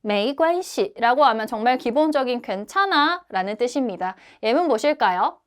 没关系라고 하면 정말 기본적인 괜찮아 라는 뜻입니다. 예문 보실까요?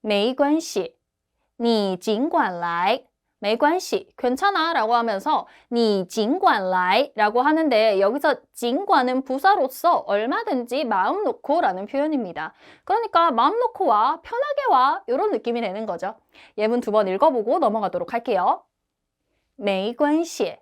没关系你尽管来没关系괜찮아 라고 하면서 你尽管来라고 하는데 여기서 尽管은 부사로서 얼마든지 마음 놓고 라는 표현입니다. 그러니까 마음 놓고 와 편하게 와 이런 느낌이 되는 거죠. 예문 두 번 읽어보고 넘어가도록 할게요. 没关系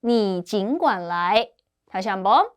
你尽管来 다시 한번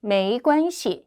没关系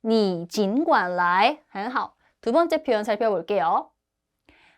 你尽管来很好. 두 번째 표현 살펴볼게요.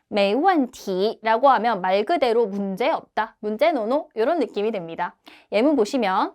没问题라고 하면 말 그대로 문제 없다, 문제 노노 이런 느낌이 됩니다. 예문 보시면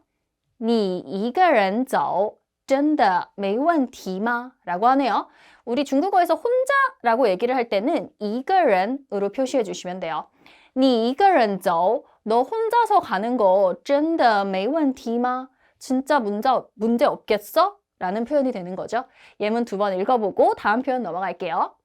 你一个人走真的没问题吗? 라고 하네요. 우리 중국어에서 혼자라고 얘기를 할 때는 一个人으로 표시해 주시면 돼요. 你一个人走, 너 혼자서 가는 거 真的没问题吗? 진짜 문제, 문제 없겠어? 라는 표현이 되는 거죠. 예문 두 번 읽어보고 다음 표현 넘어갈게요.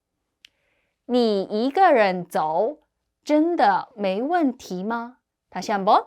你一个人走真的没问题吗? 다시 한번.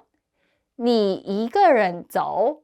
你一个人走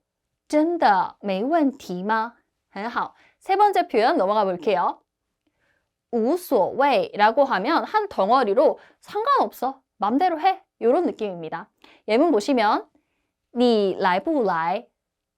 真的没问题吗?很好. 세 번째 표현 넘어가 볼게요. 无所谓라고 하면 한 덩어리로 상관없어. 맘대로 해. 이런 느낌입니다. 예문 보시면 你来不来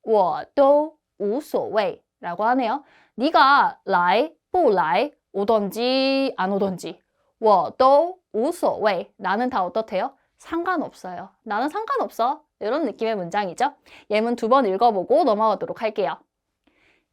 我都无所谓라고 하네요. 네가 来不来 오던지 안 오던지 我都无所谓 나는 다 어떻대요? 상관없어요. 나는 상관없어. 이런 느낌의 문장이죠. 예문 두 번 읽어보고 넘어가도록 할게요.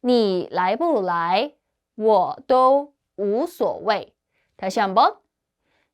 你来不来我都无所谓 다시 한번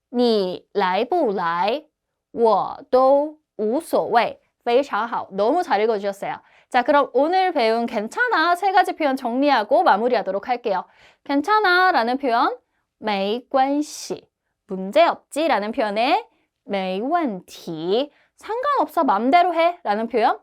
你来不来我都无所谓 매일샤하오 너무 잘 읽어주셨어요. 자, 그럼 오늘 배운 괜찮아 세 가지 표현 정리하고 마무리하도록 할게요. 괜찮아 라는 표현, 메이관시. 문제없지 라는 표현에 메이원티. 상관없어 맘대로 해 라는 표현,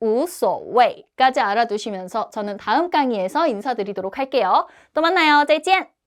우소웨이까지 알아두시면서 저는 다음 강의에서 인사드리도록 할게요. 또 만나요. 再见!